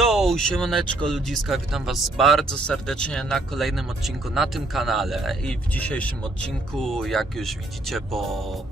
Yo, siemaneczko ludziska, witam was bardzo serdecznie na kolejnym odcinku na tym kanale. I w dzisiejszym odcinku, jak już widzicie po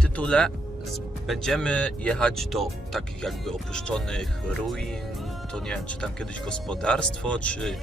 tytule, będziemy jechać do takich jakby opuszczonych ruin, to nie wiem, czy tam kiedyś gospodarstwo, czy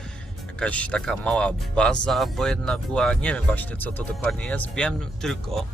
jakaś taka mała baza wojenna była, nie wiem właśnie co to dokładnie jest, wiem tylko,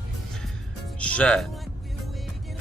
że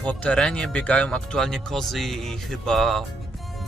po terenie biegają aktualnie kozy i chyba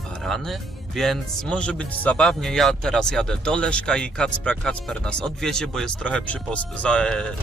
barany, więc może być zabawnie. Ja teraz jadę do Leszka i Kacpra. Kacper nas odwiezie, bo jest trochę przy za,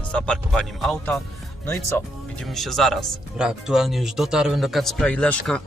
zaparkowaniem auta. No i co? Widzimy się zaraz. Dobra, aktualnie już dotarłem do Kacpra i Leszka.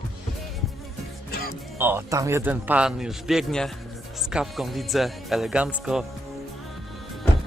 O, tam jeden pan już biegnie z kapką, widzę, elegancko.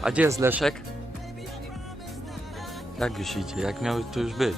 A gdzie jest Leszek? Jak już idzie? Jak miały tu już być?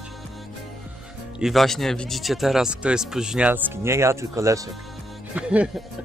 I właśnie widzicie teraz, kto jest spóźnialski. Nie ja, tylko Leszek.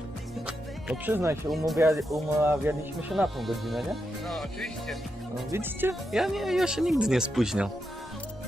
No przyznaj się, umawiali, umawialiśmy się na tą godzinę, nie? No oczywiście. No widzicie? Ja, nie, ja się nigdy nie spóźniam.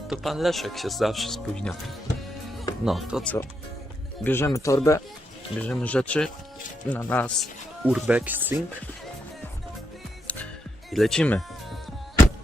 To pan Leszek się zawsze spóźnia. No, to co? Bierzemy torbę, bierzemy rzeczy na nas urbexing i lecimy.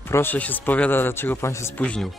Proszę się spowiada, dlaczego pan się spóźnił.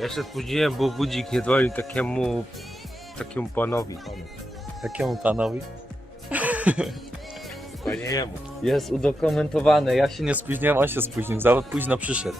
Ja się spóźniłem, bo budzik nie dzwonił takiemu takiemu panowi. Jakiemu panowi? Nie jemu. Jest udokumentowane, ja się nie spóźniłem, on się spóźnił, za późno przyszedł.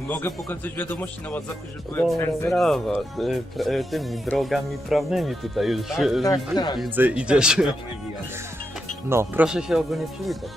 Mogę pokazać wiadomości na Whatsappie, że byłem Dobra, prędzej. brawo. Y, pra- y, Tymi drogami prawnymi tutaj już Tak, y, tak, widzę, tak. widzę, idziesz. Prawnymi jadę. No, proszę się ogólnie przywitać.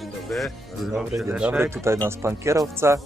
Dzień dobry. Dzień dobry, dzień dobry, tutaj nas pan kierowca.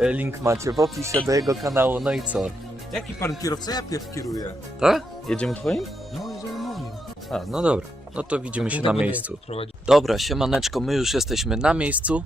Y, Link macie w opisie do jego kanału, no i co? Jaki pan kierowca? Ja pierw kieruję. Tak? Jedziemy twoim? No, jeżeli. A, no dobra. No to widzimy się na miejscu. Dobra, siemaneczko, my już jesteśmy na miejscu.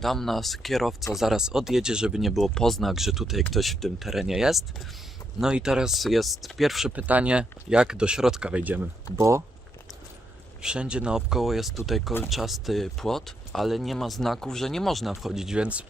Tam nas kierowca zaraz odjedzie, żeby nie było poznak, że tutaj ktoś w tym terenie jest. No i teraz jest pierwsze pytanie, jak do środka wejdziemy, bo wszędzie naokoło jest tutaj kolczasty płot, ale nie ma znaków, że nie można wchodzić, więc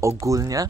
ogólnie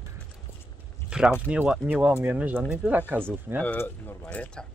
prawnie ła- nie łamiemy żadnych zakazów, nie? E, normalnie tak.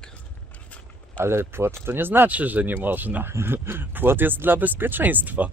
Ale płot to nie znaczy, że nie można. Płot jest dla bezpieczeństwa.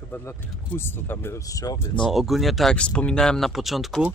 Chyba dla tych to tam jest czy owiec. No ogólnie tak jak wspominałem na początku,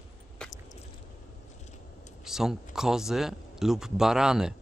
są kozy lub barany.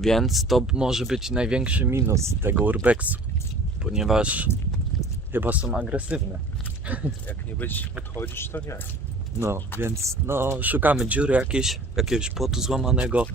Więc to może być największy minus tego urbexu, ponieważ chyba są agresywne. Jak nie będziesz podchodzić, to nie. No, więc no szukamy dziury jakiejś, jakiegoś płotu złamanego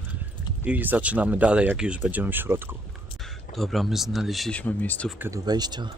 i zaczynamy dalej, jak już będziemy w środku. Dobra, my znaleźliśmy miejscówkę do wejścia.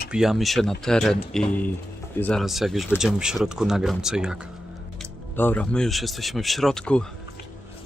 Wbijamy się na teren i, i zaraz jak już będziemy w środku nagram co i jak. Dobra, my już jesteśmy w środku.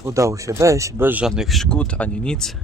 Udało się wejść bez żadnych szkód ani nic,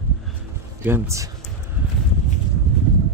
więc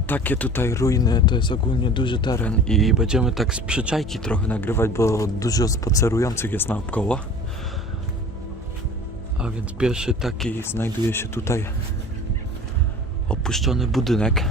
takie tutaj ruiny to jest ogólnie duży teren i będziemy tak z przyczajki trochę nagrywać, bo dużo spacerujących jest naokoło. A więc pierwszy taki znajduje się tutaj opuszczony budynek.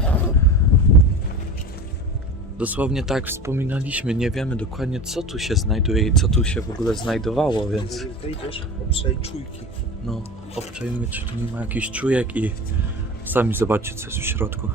Dosłownie tak wspominaliśmy, nie wiemy dokładnie co tu się znajduje i co tu się w ogóle znajdowało, więc Jeżeli wejdziesz, obszej czujki. no obczajmy czy tu nie ma jakichś czujek i sami zobaczcie co jest w środku.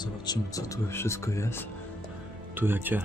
Zobaczymy co tu wszystko jest. Tu jakie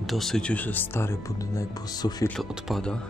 dosyć już jest stary budynek, bo sufit odpada.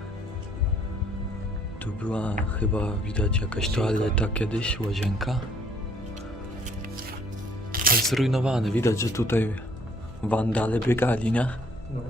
Tu była chyba widać jakaś toaleta kiedyś, łazienka. Jest zrujnowany, widać, że tutaj wandale biegali, nie? No.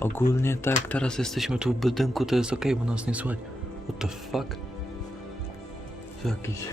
Ogólnie tak jak teraz jesteśmy tu w budynku, to jest ok, bo nas nie słychać. What the fuck? Tu jakiś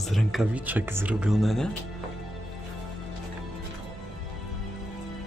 z rękawiczek zrobione, nie?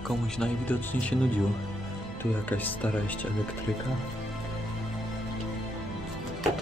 Komuś najwidoczniej się nudziło. Tu jakaś stara jeszcze elektryka.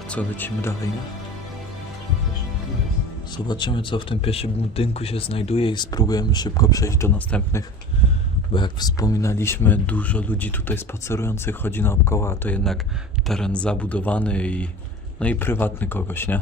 Co, lecimy dalej, nie? Zobaczymy, co w tym pierwszym budynku się znajduje i spróbujemy szybko przejść do następnych. Bo jak wspominaliśmy, dużo ludzi tutaj spacerujących chodzi naokoło, a to jednak teren zabudowany i no i prywatny kogoś, nie?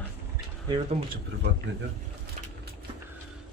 Nie wiadomo czy prywatny, nie?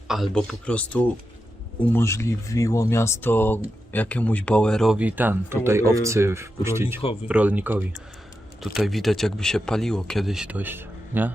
Albo po prostu umożliwiło miasto jakiemuś Bauerowi ten, tutaj Bauer, owcy wpuścić. rolnikowi. Rolnikowi. Tutaj widać jakby się paliło kiedyś dość, nie?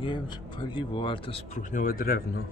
Nie wiem czy paliwo, ale to jest spróchniałe drewno.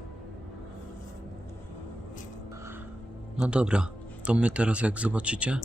No dobra, to my teraz jak zobaczycie,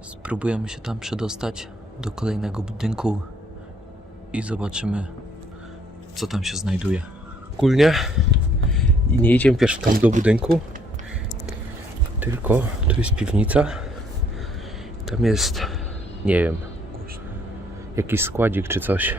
spróbujemy się tam przedostać do kolejnego budynku i zobaczymy co tam się znajduje. Ogólnie i nie idziemy pierwszy tam do budynku, tylko tu jest piwnica. Tam jest, nie wiem, jakiś składzik czy coś.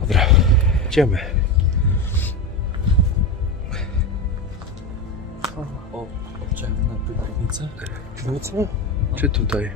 Dobra, idziemy. O, tę piwnicę. Co? Czy tutaj?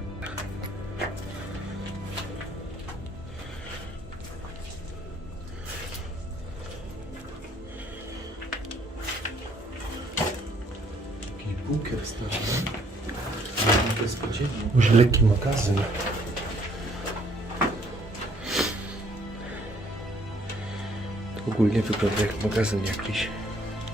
Lekki magazyn. To ogólnie wygląda jak magazyn jakiś.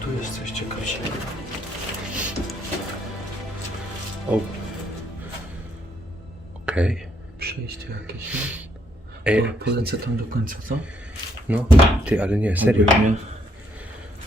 Tu jest coś ciekawszego. O. Okej. Przejście jakieś, nie? Ej, Dobra, polecę tam do końca, co? no, ty, ale nie, serio. Ogólnie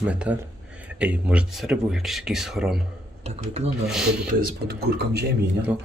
Metal? Ej, może to serio był jakiś, jakiś schron? Tak wygląda na to, bo to jest pod górką ziemi, nie? No,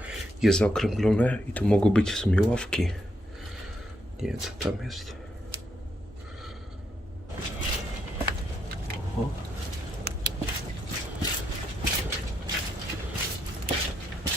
jest zaokrąglone i tu mogą być w sumie ławki. Nie wiem, co tam jest. O.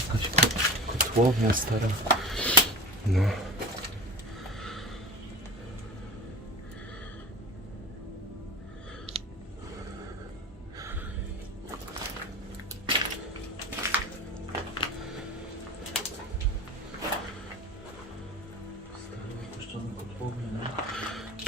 Jakaś ko- kotłownia stara. No.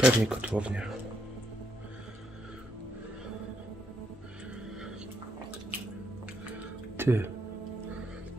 Pewnie kotłownia. Ty.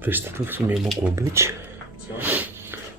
Wiesz co to w sumie mogło być? Co?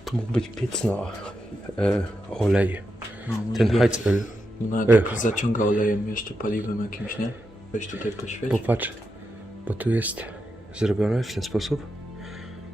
To mógł być piec na e, olej. No, Ten Heizöl. No jak zaciąga olejem jeszcze paliwem jakimś, nie? Weź tutaj poświeć. Popatrz, bo tu jest zrobione w ten sposób.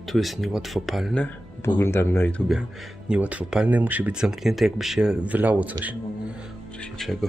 Tu jest niełatwopalne, bo No. oglądam na YouTubie. No. Niełatwopalne musi być zamknięte, jakby się wylało coś. No, no. W razie czego.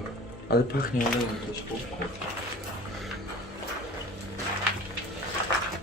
Ale pachnie olejem też.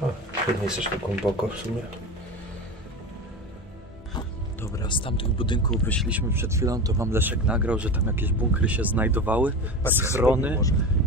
O, to nie jest aż tak głęboko w sumie. Dobra, z tamtych budynków wyszliśmy przed chwilą, to wam Leszek nagrał, że tam jakieś bunkry się znajdowały, schrony,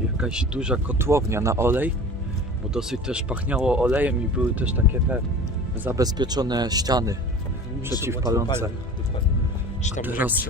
jakaś duża kotłownia na olej, bo dosyć też pachniało olejem i były też takie te zabezpieczone ściany. Przeciwpalące. A teraz-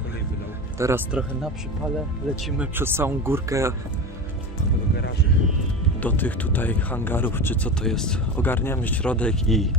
teraz... trochę na przypale lecimy przez całą górkę do tych tutaj hangarów, czy co to jest. Ogarniemy środek i,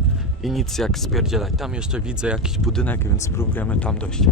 i nic jak spierdzielać. Tam jeszcze widzę jakiś budynek, więc spróbujemy tam dojść.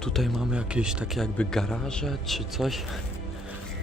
Tutaj mamy jakieś takie jakby garaże, czy coś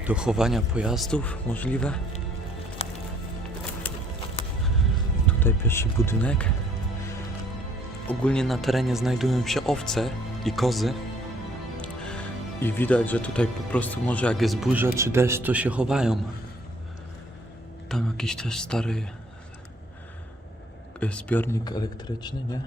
do chowania pojazdów możliwe. Tutaj pierwszy budynek. Ogólnie na terenie znajdują się owce i kozy. I widać, że tutaj po prostu może jak jest burza czy deszcz, to się chowają. Tam jakiś też stary e, zbiornik elektryczny, nie?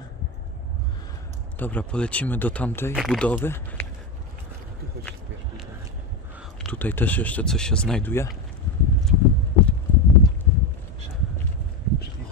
Dobra, polecimy do tamtej budowy. Tutaj też jeszcze coś się znajduje.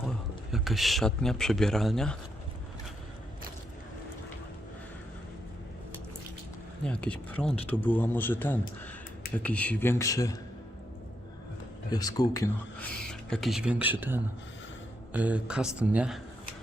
O, jakaś szatnia, przebieralnia. Nie, jakiś prąd to był, a może ten. Jakiś większy. Jaskółki, no. Jakiś większy ten. Y, kastyn, nie?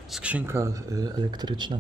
Skrzynka y, elektryczna.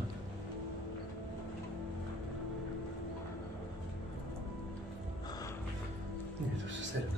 Nie, to jest serio.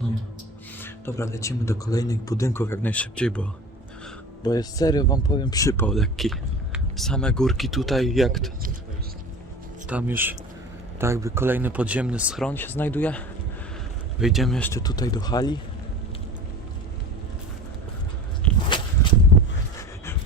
No. Dobra, lecimy do kolejnych budynków jak najszybciej, bo. Bo jest serio, wam powiem, przypał lekki. Same górki tutaj, jak. t- tam już tak jakby kolejny podziemny schron się znajduje. Wejdziemy jeszcze tutaj do hali.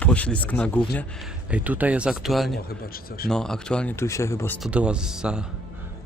Poślizg na głównie. Ej, tutaj jest aktualnie... No, aktualnie tu się chyba stodoła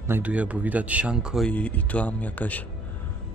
znajduje, bo widać sianko i, i tam jakaś,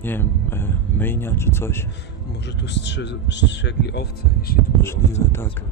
nie wiem, e, myjnia czy coś. Może tu strzy- strzegli owce, jeśli to były Możliwe, owce, tak.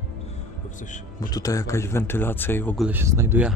Bo tutaj jakaś wentylacja i w ogóle się znajduje.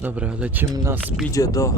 Dobra, lecimy na speedzie do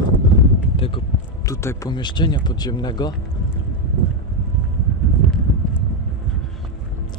tego tutaj pomieszczenia podziemnego.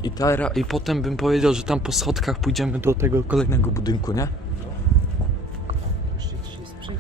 I, tara, I potem bym powiedział, że tam po schodkach pójdziemy do tego kolejnego budynku, nie? Już nie trzeba sprzeć.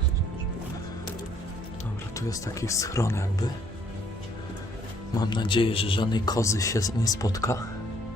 Dobra, tu jest taki schron jakby. Mam nadzieję, że żadnej kozy się nie spotka.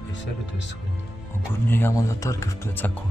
Ej, serio to jest schron. Ogólnie ja mam latarkę w plecaku.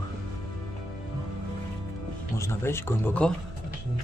Można wejść głęboko? Znaczy, nie.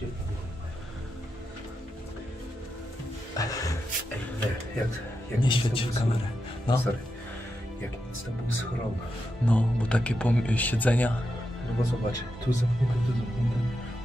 Się- Ej, nie, jak, jak Nie nic, to świeć był w kamerę. schron. No, Sorry. Jak nic to był schron. no, bo takie pom- siedzenia. No bo zobacz, tu zamknięte, tu zamknięte.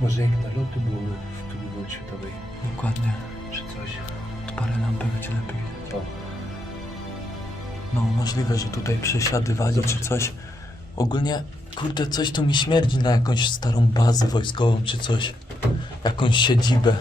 Może jak naloty były w turbie światowej, Dokładnie. czy coś. Parę lampy będzie lepiej. O, No, możliwe, że tutaj przesiadywali czy coś. Ogólnie, kurde, coś tu mi śmierdzi na jakąś starą bazę wojskową czy coś. Jakąś siedzibę.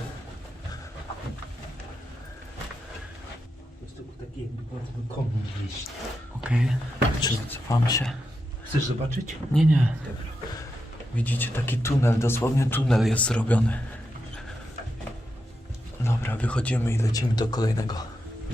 to jest tylko taki jakby bardzo komin gdzieś. Okej, czy cofam się? Chcesz zobaczyć? Nie, nie. Dobra. Widzicie, taki tunel, dosłownie tunel jest zrobiony. Dobra, wychodzimy i lecimy do kolejnego.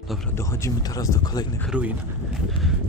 Dobra, dochodzimy teraz do kolejnych ruin.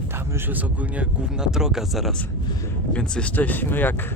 Tam już jest ogólnie główna droga zaraz. Więc jesteśmy jak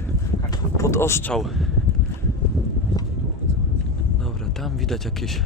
pod oszczał. Dobra, tam widać jakieś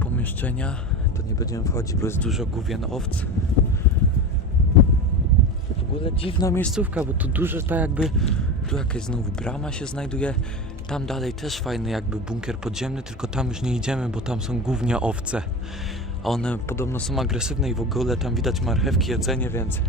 pomieszczenia. To nie będziemy wchodzić, bo jest dużo główien owc. W ogóle dziwna miejscówka, bo tu dużo tak jakby... Tu jakaś znowu brama się znajduje. Tam dalej też fajny jakby bunkier podziemny, tylko tam już nie idziemy, bo tam są głównie owce. A one podobno są agresywne i w ogóle tam widać marchewki, jedzenie, więc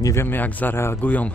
nie wiemy jak zareagują,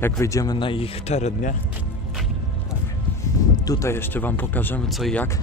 jak wejdziemy na ich teren, nie? Tutaj jeszcze wam pokażemy co i jak.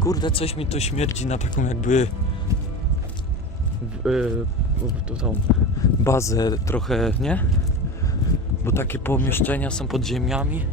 Kurde, coś mi to śmierdzi na taką jakby yy, tą bazę trochę, nie? Bo takie pomieszczenia są pod ziemiami.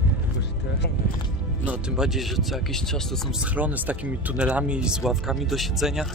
No, tym bardziej, że co jakiś czas to są schrony z takimi tunelami i z ławkami do siedzenia.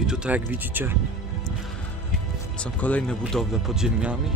I tutaj, jak widzicie, są kolejne budowle pod ziemiami.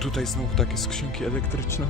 Tutaj znowu takie skrzynki elektryczne.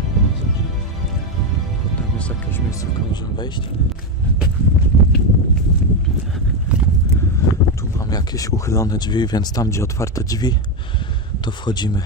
Tam jest jakaś miejscówka, możemy wejść. Tu mam jakieś uchylone drzwi, więc tam, gdzie otwarte drzwi, to wchodzimy.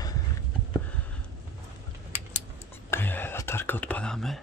Okej, latarkę odpalamy.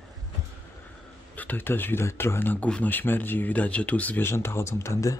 Tutaj też widać trochę na gówno śmierdzi widać, że tu zwierzęta chodzą tędy.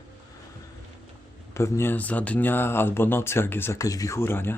Pewnie za dnia albo nocy, jak jest jakaś wichura, nie?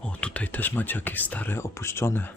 O, tutaj też macie jakieś stare, opuszczone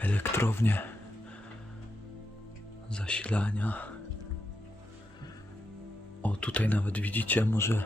elektrownie zasilania. Tutaj nawet widzicie, może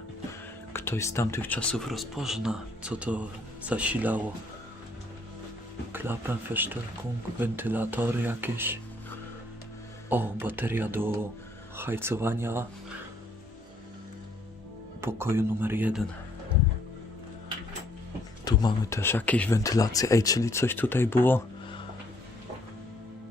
ktoś z tamtych czasów rozpozna, co to zasilało. Klappenverstärkung, wentylatory jakieś. O, bateria do hajcowania pokoju numer jeden. Tu mamy też jakieś wentylacje. Ej, czyli coś tutaj było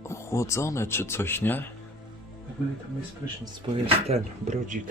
chłodzone czy coś, nie? W ogóle tam jest prysznic, bo jest ten, brodzik.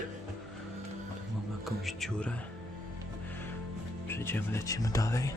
Jakąś dziurę. Przejdziemy, lecimy dalej.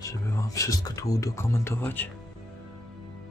Żeby wam wszystko tu udokumentować.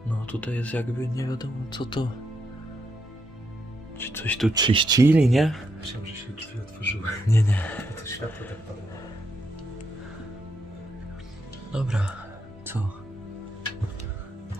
No tutaj jest jakby nie wiadomo co to. Czy coś tu czyścili, nie? Myślałem, że się drzwi otworzyły. Nie, nie. A to światło tak padło. Dobra, co?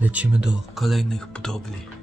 Lecimy do kolejnych budowli.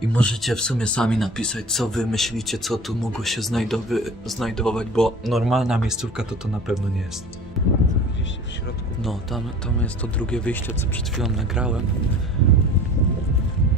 I możecie w sumie sami napisać, co wy myślicie, co tu mogło się znajdowy, znajdować, bo normalna miejscówka to to na pewno nie jest. Co widzieliście w środku? No, tam, tam jest to drugie wyjście, co przed chwilą nagrałem.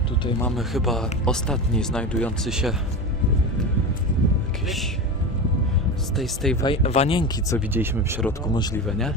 Tutaj mamy chyba ostatni znajdujący się jakiś tej, z tej waj- wanienki, co widzieliśmy w środku możliwe, nie?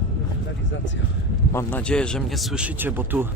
Mam nadzieję, że mnie słyszycie, bo tu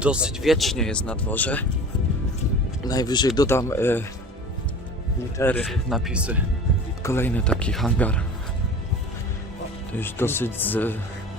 dosyć wiecznie jest na dworze. Najwyżej dodam e, litery, napisy. Kolejny taki hangar. To już dosyć z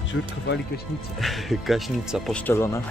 Środkowali gaśnicę. gaśnica poszczelona.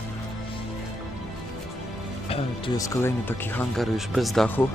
Tu jest kolejny taki hangar już bez dachu.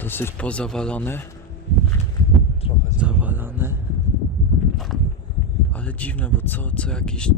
Dosyć pozawalony. Trochę Zawalony. Ale dziwne, bo co, co jakiś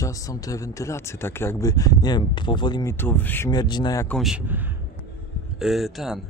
czas są te wentylacje, tak jakby, nie wiem, powoli mi tu śmierdzi na jakąś y, ten,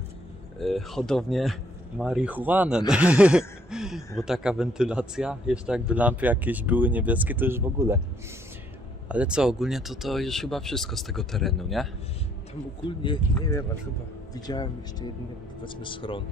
y, hodownię marihuanę. bo taka wentylacja, jeszcze jakby lampy jakieś były niebieskie, to już w ogóle. Ale co, ogólnie to to już chyba wszystko z tego terenu, nie? Tam ogólnie, nie wiem, ale chyba widziałem jeszcze jeden, powiedzmy, schron.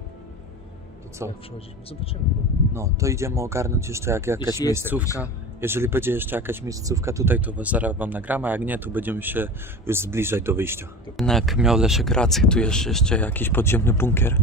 To co? Jak przechodzić? No zobaczymy. No, to idziemy ogarnąć jeszcze jak jakaś Jeśli jest miejscówka. Jeżeli będzie jeszcze jakaś miejscówka tutaj, to zaraz wam nagramy, a jak nie, to będziemy się już zbliżać do wyjścia. Jak miał Leszek rację, tu jest jeszcze jakiś podziemny bunkier.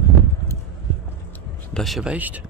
Da się wejść?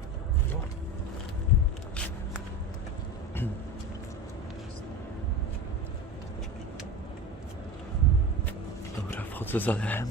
Dobra, wchodzę za Lechem.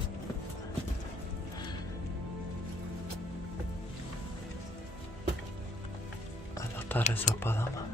Latarę zapalam.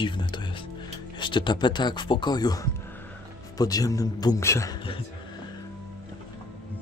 Dziwne to jest. Jeszcze tapeta jak w pokoju. W podziemnym bunkrze.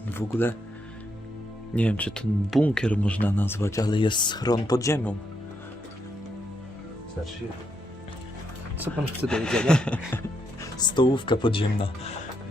W ogóle nie wiem czy ten bunkier można nazwać, ale jest schron pod ziemią. Znaczy, co pan chce do jedzenia? Stołówka podziemna.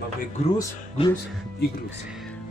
Mamy gruz, gruz i gruz.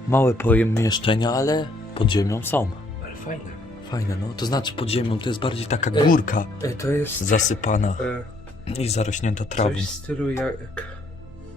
Małe pomieszczenia, ale pod ziemią są. Ale fajne. Fajne, no. To znaczy pod ziemią to jest bardziej taka E, górka E, to jest zasypana e, i zarośnięta trawą. coś w stylu jak...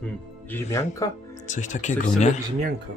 Hmm, ziemianka? Coś Coś takiego, w stylu nie? jak ziemianka.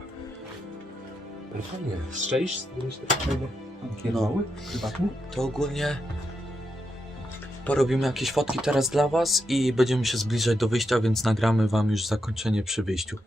Ale fajnie. Bunkier No. To ogólnie porobimy jakieś fotki teraz dla was i będziemy się zbliżać do wyjścia, więc nagramy wam już zakończenie przy wyjściu.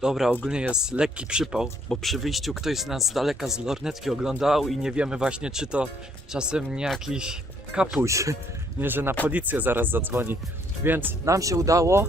Dobra, ogólnie jest lekki przypał, bo przy wyjściu ktoś nas z daleka z lornetki oglądał i nie wiemy właśnie czy to czasem nie jakiś kapuś, nie że na policję zaraz zadzwoni. Więc nam się udało.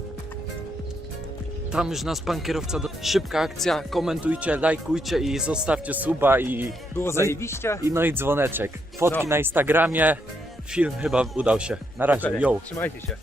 Tam już nas pan kierowca do... Szybka akcja, komentujcie, lajkujcie i zostawcie suba i Było zajebiście. i no i dzwoneczek. Fotki No. na Instagramie. Film chyba udał się. Na razie, yo. Trzymajcie się.